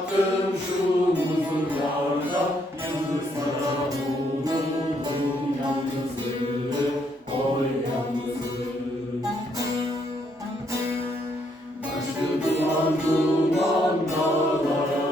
çaktım şu huzurlarda Yıldızlara vuruldum yalnızlığı Oy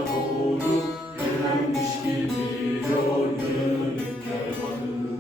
doğru Yönelmiş gidiyor yönük kervanı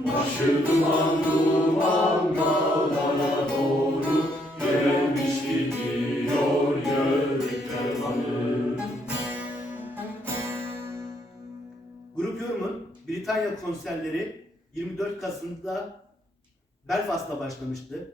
Başı duman duman Grup Yorum'un Britanya konserleri 24 Kasım'da Belfast'ta başlamıştı.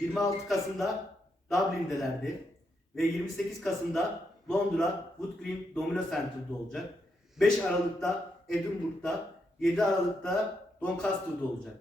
26 Kasım'da Dublin'delerdi. Ve 28 Kasım'da Londra Wood Green Domino Center'da olacak. 5 Aralık'ta Edinburgh'da, 7 Aralık'ta Doncaster'da olacak.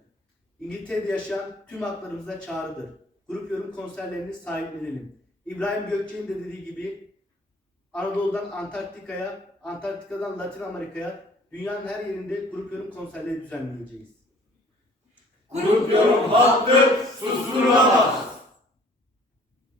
İngiltere'de yaşayan tüm haklarımıza çağrıdır. Grup Yorum konserlerini sahiplenelim. İbrahim Gökçe'nin de dediği gibi Anadolu'dan Antarktika'ya, Antarktika'dan Latin Amerika'ya, dünyanın her yerinde grup yorum konserleri düzenleyeceğiz. Grup yorum hattı.